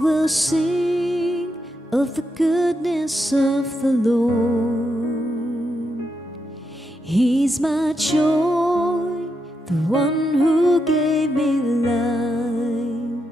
Will sing of the goodness of the Lord. He's my joy, the one who gave me life.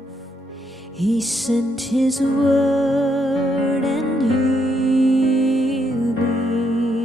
He sent his word and healed me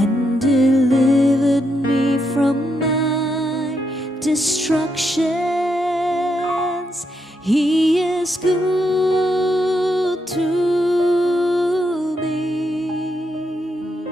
and delivered me from my destructions. He is good to me.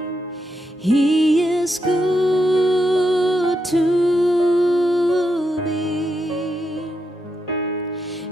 He is good to me.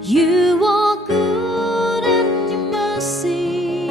You are good and your mercy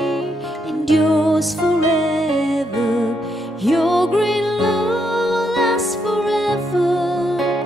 endures forever. Your great love lasts forever,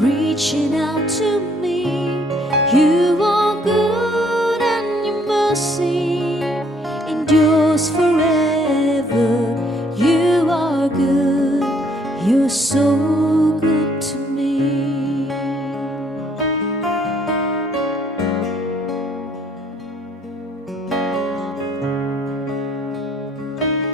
reaching out to me. You are good and your mercy endures forever. You are good, you're so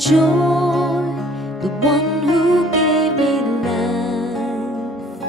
joy, the one who gave me life.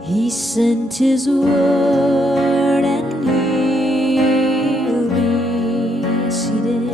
He sent his word and healed me. Yes, he did.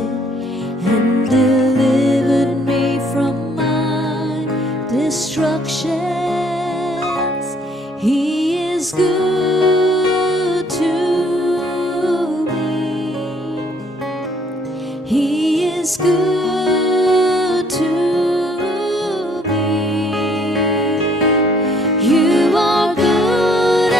And delivered me from my destructions. He is good to me. He is good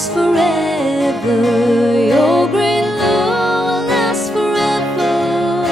endures forever. Your great love lasts forever,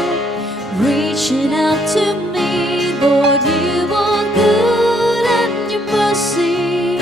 reaching out to me, Lord. You are good and your mercy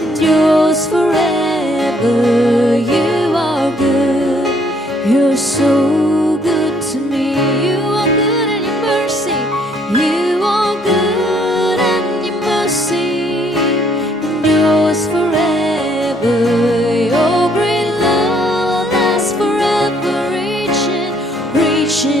endures forever. You are good. You're so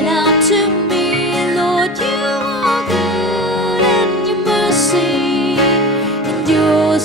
out to me, Lord. You are good and your mercy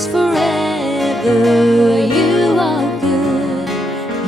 forever. You are good.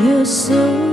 You're so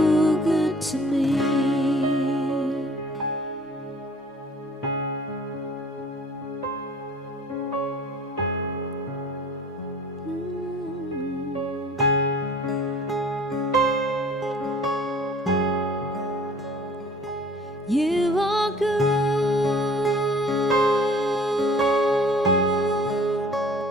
You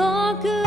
are good.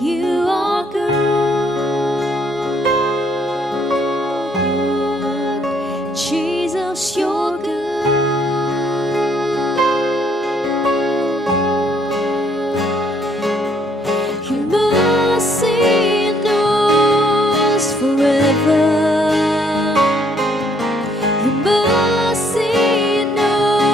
You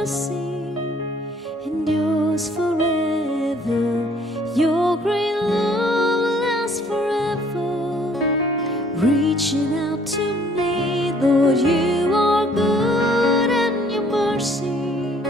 mercy endures forever. Your great love lasts forever, reaching out to me, Lord. You are good, and your mercy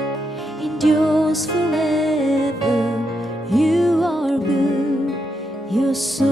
endures forever. You are good, you're so.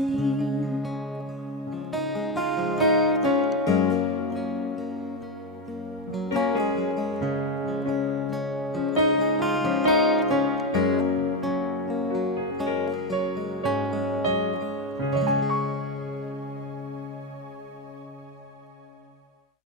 你